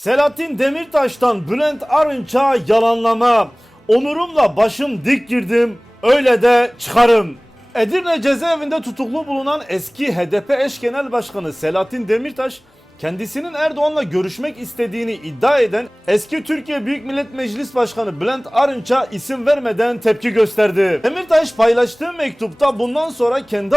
Selahattin Demirtaş'tan Bülent Arınç'a yalanlama. Onurumla başım dik girdim, öyle de çıkarım. Edirne cezaevinde tutuklu bulunan eski HDP eş genel başkanı Selahattin Demirtaş, kendisinin Erdoğan'la görüşmek istediğini iddia eden eski Türkiye Büyük Millet Meclis Başkanı Bülent Arınç'a isim vermeden tepki gösterdi. Demirtaş paylaştığı mektupta bundan sonra kendi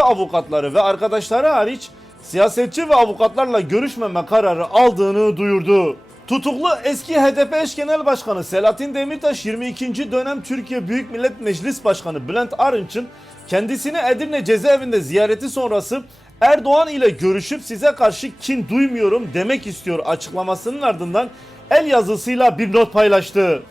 avukatları ve arkadaşları hariç siyasetçi ve avukatlarla görüşmeme kararı aldığını duyurdu. Tutuklu eski HDP eş genel başkanı Selahattin Demirtaş 22. dönem Türkiye Büyük Millet Meclis Başkanı Bülent Arınç'ın kendisini Edirne cezaevinde ziyareti sonrası Erdoğan ile görüşüp size karşı kin duymuyorum demek istiyor açıklamasının ardından el yazısıyla bir not paylaştı.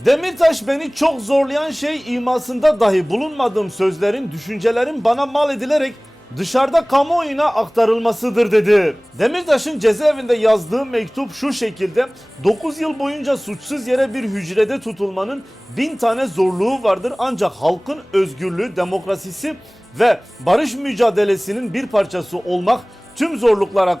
Demirtaş beni çok zorlayan şey imasında dahi bulunmadığım sözlerin, düşüncelerin bana mal edilerek dışarıda kamuoyuna aktarılmasıdır dedi. Demirtaş'ın cezaevinde yazdığı mektup şu şekilde 9 yıl boyunca suçsuz yere bir hücrede tutulmanın bin tane zorluğu vardır ancak halkın özgürlüğü, demokrasisi ve barış mücadelesinin bir parçası olmak tüm zorluklara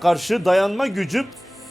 karşı dayanma gücü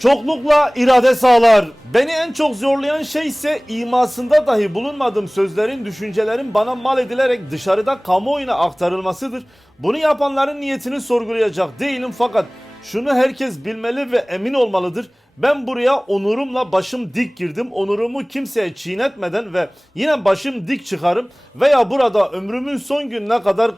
çoklukla irade sağlar. Beni en çok zorlayan şey ise imasında dahi bulunmadığım sözlerin, düşüncelerin bana mal edilerek dışarıda kamuoyuna aktarılmasıdır. Bunu yapanların niyetini sorgulayacak değilim fakat şunu herkes bilmeli ve emin olmalıdır. Ben buraya onurumla başım dik girdim. Onurumu kimseye çiğnetmeden ve yine başım dik çıkarım veya burada ömrümün son gününe kadar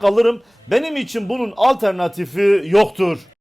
kalırım. Benim için bunun alternatifi yoktur.